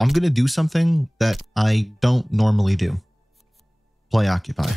I'm going to do something that I don't normally do. Play Occupy.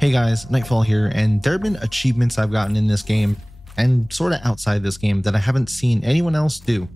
hey guys, NyteFalll here, and there have been achievements I've gotten in this game and sort of outside this game that I haven't seen anyone else do,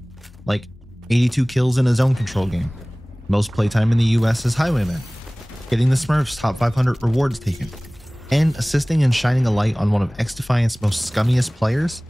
like 82 kills in a zone control game, most playtime in the US as Highwayman, getting the Smurfs top 500 rewards taken, and assisting in shining a light on one of XDefiant's most scummiest players,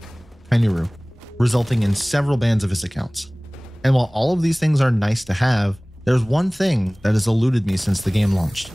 Kainuru, resulting in several bans of his accounts. And while all of these things are nice to have, there's one thing that has eluded me since the game launched.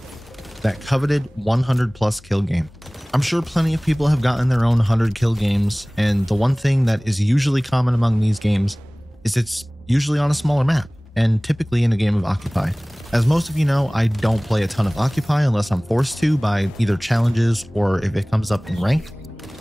That coveted 100 plus kill game. I'm sure plenty of people have gotten their own 100 kill games, and the one thing that is usually common among these games is it's usually on a smaller map, and typically in a game of Occupy. As most of you know, I don't play a ton of Occupy unless I'm forced to by either challenges or if it comes up in ranked.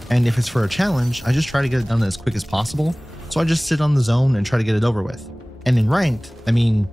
And if it's for a challenge, I just try to get it done as quick as possible, so I just sit on the zone and try to get it over with. And in ranked, I mean,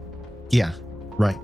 yeah, right.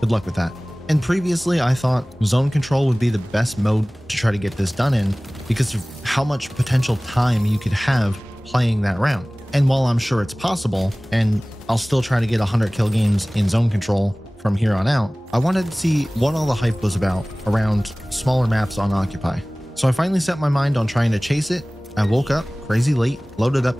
Good luck with that. And previously, I thought zone control would be the best mode to try to get this done in because of how much potential time you could have playing that round. And while I'm sure it's possible, and I'll still try to get 100 kill games in zone control from here on out, I wanted to see what all the hype was about around smaller maps on Occupy. So I finally set my mind on trying to chase it. I woke up crazy late, loaded up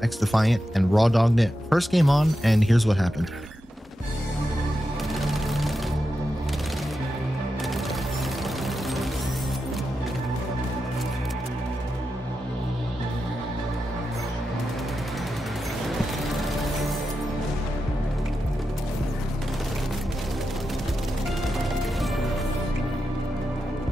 XDefiant, and raw dogged it first game on, and here's what happened.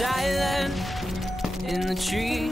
Silent in the tree,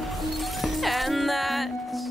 and that's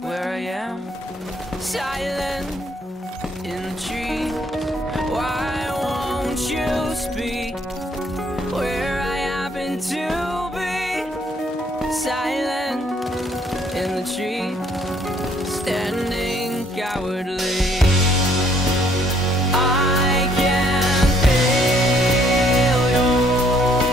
where I am. Silent in the tree. Why won't you speak where I happen to be? Silent in the tree, standing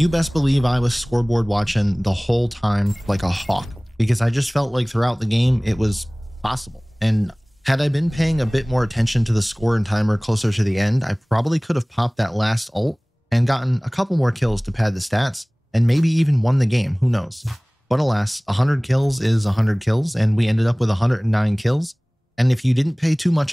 You best believe I was scoreboard watching the whole time like a hawk because I just felt like throughout the game it was possible. And had I been paying a bit more attention to the score and timer closer to the end, I probably could have popped that last ult and gotten a couple more kills to pad the stats and maybe even won the game. Who knows? But alas, 100 kills is 100 kills, and we ended up with 109 kills. And if you didn't pay too much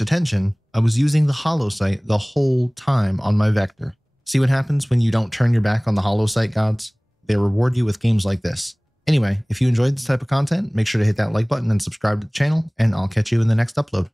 attention, I was using the holo sight the whole time on my vector. See what happens when you don't turn your back on the holo sight gods? They reward you with games like this. Anyway, if you enjoyed this type of content, make sure to hit that like button and subscribe to the channel, and I'll catch you in the next upload.